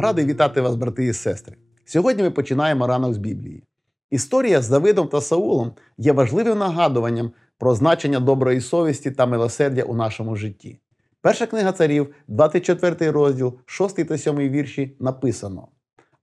Радий вітати вас, брати і сестри. Сьогодні ми починаємо ранок з Біблії. Історія з Давидом та Саулом є важливим нагадуванням про значення доброї совісті та милосердя у нашому житті. Перша книга царів, 24 розділ, 6 та 7 вірші написано: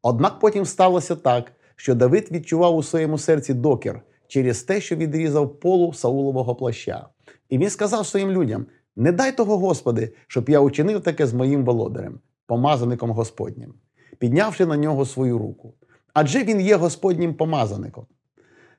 Однак потім сталося так, що Давид відчував у своєму серці докір через те, що відрізав полу Саулового плаща. І він сказав своїм людям: Не дай того, Господи, щоб я учинив таке з моїм володарем, помазаником Господнім, піднявши на нього свою руку. Адже він є Господнім помазаником.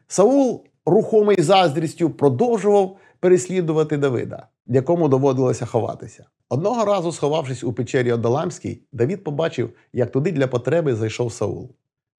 Саул, рухомий заздрістю, продовжував переслідувати Давида, якому доводилося ховатися. Одного разу, сховавшись у печері Одоламській, Давід побачив, як туди для потреби зайшов Саул.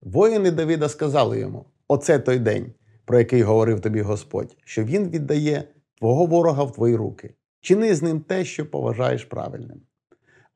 Воїни Давида сказали йому: Оце той день, про який говорив тобі Господь, що він віддає твого ворога в твої руки. Чини з ним те, що поважаєш правильним.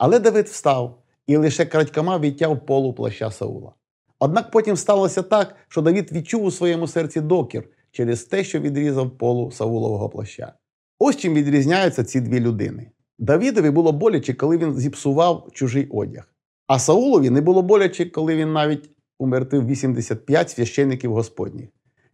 Але Давид встав і лише крадькома відтяв полу плаща Саула. Однак потім сталося так, що Давід відчув у своєму серці докір через те, що відрізав полу Саулового плаща. Ось чим відрізняються ці дві людини. Давідові було боляче, коли він зіпсував чужий одяг. А Саулові не було боляче, коли він навіть умертвив 85 священників Господніх.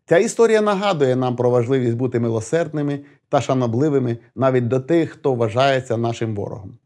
Ця історія нагадує нам про важливість бути милосердними та шанобливими навіть до тих, хто вважається нашим ворогом.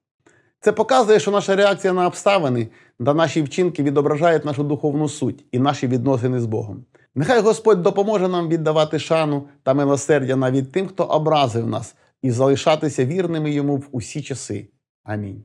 Це показує, що наша реакція на обставини та наші вчинки відображають нашу духовну суть і наші відносини з Богом. Нехай Господь допоможе нам віддавати шану та милосердя навіть тим, хто образив нас, і залишатися вірними йому в усі часи. Амінь.